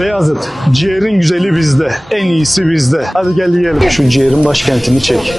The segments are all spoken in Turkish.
Beyazıt, ciğerin güzeli bizde. En iyisi bizde. Hadi gel yiyelim. Şu ciğerin başkentini çek.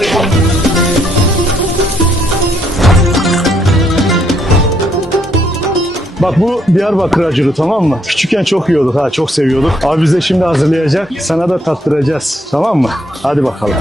Bak bu Diyarbakır acılı tamam mı? Küçükken çok yiyorduk ha çok seviyorduk. Abi bize şimdi hazırlayacak. Sana da tattıracağız. Tamam mı? Hadi bakalım.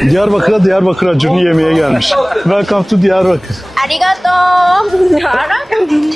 Diyarbakır'a Diyarbakır acını yemeye gelmiş. Welcome to Diyarbakır. Arigato.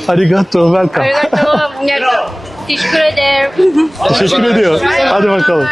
Arigato, welcome. Arigato. Teşekkür ederim. Teşekkür ediyor. Hadi bakalım.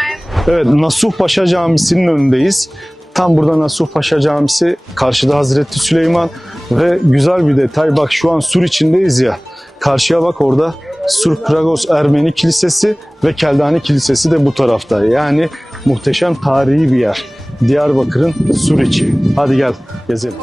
Evet, Nasuh Paşa Camisi'nin önündeyiz. Tam burada Nasuh Paşa Camisi, karşıda Hazreti Süleyman, ve güzel bir detay. Bak şu an sur içindeyiz ya. Karşıya bak orada Sur Kragos Ermeni Kilisesi ve Keldani Kilisesi de bu tarafta. Yani muhteşem tarihi bir yer. Diyarbakır'ın sur içi. Hadi gel gezelim.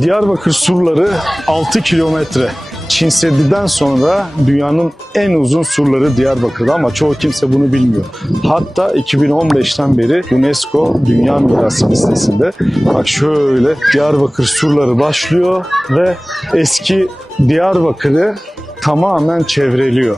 Diyarbakır surları 6 kilometre. Çin Seddi'den sonra dünyanın en uzun surları Diyarbakır'da ama çoğu kimse bunu bilmiyor. Hatta 2015'ten beri UNESCO Dünya Mirası listesinde. Bak şöyle Diyarbakır surları başlıyor ve eski Diyarbakır'ı tamamen çevreliyor.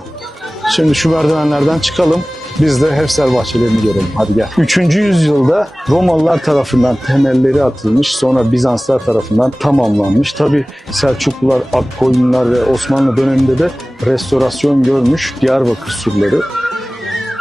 Şimdi şu merdivenlerden çıkalım. Biz de Hefser bahçelerini görelim. Hadi gel. 3. yüzyılda Romalılar tarafından temelleri atılmış. Sonra Bizanslar tarafından tamamlanmış. Tabi Selçuklular, Akkoyunlular ve Osmanlı döneminde de restorasyon görmüş Diyarbakır surları.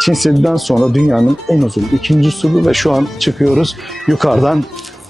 Çin Seddi'den sonra dünyanın en uzun ikinci suru ve şu an çıkıyoruz. Yukarıdan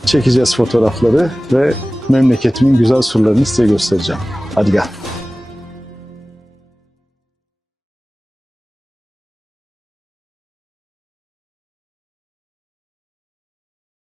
çekeceğiz fotoğrafları ve memleketimin güzel surlarını size göstereceğim. Hadi gel.